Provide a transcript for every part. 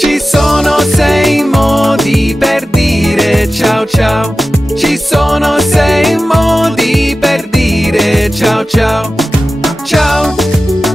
sei modi per dire ciao ciao. Ci sono sei modi per dire ciao ciao. Ciao,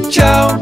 ciao,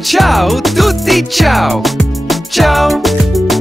ciao, tutti ciao. Ciao,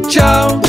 ciao,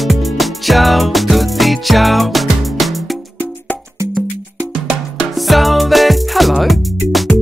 ciao, tutti ciao. Salve, Hello.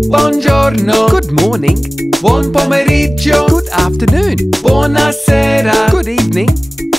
buongiorno, Good morning. buon pomeriggio, Good afternoon. buonasera, Good evening.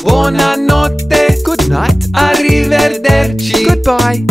buonanotte, Good night. arrivederci. Goodbye.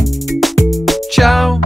Ciao,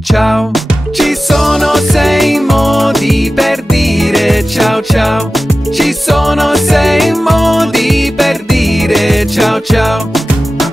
ciao. Ci sono sei modi per dire ciao ciao. Ci sono sei modi per dire ciao ciao.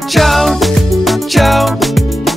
Ciao, ciao,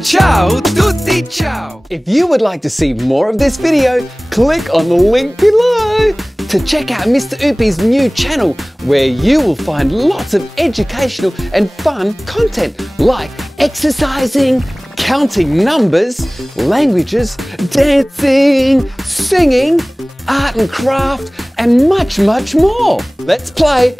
ciao, tutti ciao. If you would like to see more of this video, click on the link below to check out Mr. Oopy's new channel where you will find lots of educational and fun content like exercising, counting numbers, languages, dancing, singing, art and craft, and much, much more. Let's play,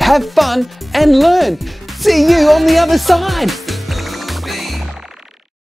have fun, and learn. See you on the other side.